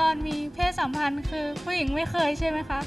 ตอนมีเพศสัมพันธ์คือผู้หญิงไม่เคยใช่ไหมคะ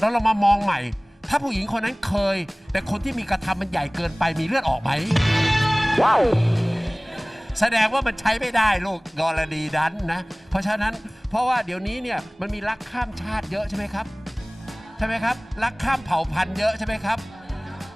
แล้วเรามามองใหม่ ถ้าผู้หญิงคนนั้นเคย แต่คนที่มีกระทำมันใหญ่เกินไปมีเลือดออกไหม แสดงว่ามันใช้ไม่ได้ลูกกรณีนั้นนะ เพราะฉะนั้นเพราะว่าเดี๋ยวนี้เนี่ยมันมีรักข้ามชาติเยอะใช่ไหมครับ ใช่ไหมครับ รักข้ามเผ่าพันธุ์เยอะใช่ไหมครับ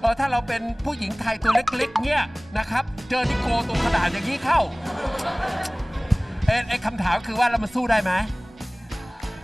เออถ้าเราเป็นผู้หญิงไทยตัวเล็กๆเนี่ยนะครับ เจอนิโกตัวขนาดอย่างนี้เข้า เอ้ไอ้คำถามคือว่าเรามาสู้ได้ไหม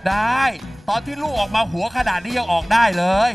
ได้ ตอนที่ลูกออกมาหัวขนาดนี้ยังออกได้เลย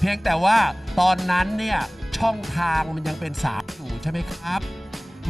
เพียงแต่ว่าตอนนั้นเนี่ยช่องทางมันยังเป็นสามอยู่ใช่ไหมครับ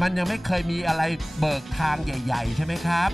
มันยังไม่เคยมีอะไรเบิกทางใหญ่ ๆ ใช่ไหมครับ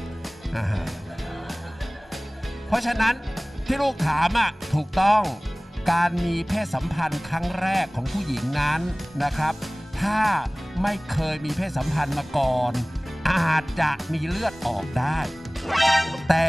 อ่าเพราะฉะนั้นที่ลูกถามอะถูกต้องการมีเพศสัมพันธ์ครั้งแรกของผู้หญิงนั้นนะครับ ถ้าไม่เคยมีเพศสัมพันธ์มาก่อน อาจจะมีเลือดออกได้ แต่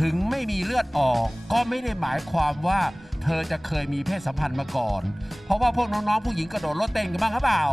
ถึงไม่มีเลือดออกก็ไม่ได้หมายความว่า เธอจะเคยมีเพศสัมพันธ์มาก่อน เพราะว่าพวกน้องๆผู้หญิงกระโดดรถเต้นกันบ้างหรือเปล่า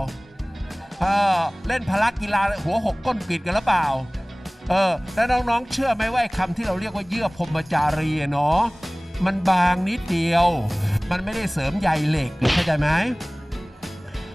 เออเล่นพละกีฬาหัวหกก้นปิดกันหรือเปล่าเออแล้วน้องๆเชื่อไหมว่าไอ้คำที่เราเรียกว่าเยื่อพรมจารีเนาะมันบางนิดเดียว มันไม่ได้เสริมใยเหล็กเข้าใจไหม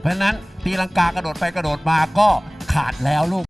เพราะนั้นตีลังกากระโดดไปกระโดดมาก็ขาดแล้วลูก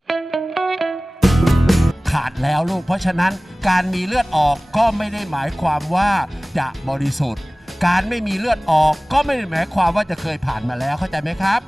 ขาดแล้วลูก เพราะฉะนั้นการมีเลือดออกก็ไม่ได้หมายความว่าจะบริสุทธิ์ การไม่มีเลือดออกก็ไม่ได้หมายความว่าจะเคยผ่านมาแล้วเข้าใจไหมครับ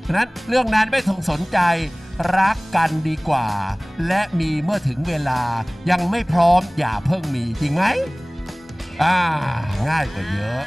เพราะฉะนั้นเรื่องนั้นไม่ต้องสนใจรักกันดีกว่า และมีเมื่อถึงเวลายังไม่พร้อมอย่าเพิ่งมีจริงไหมอ่าง่ายกว่าเยอะ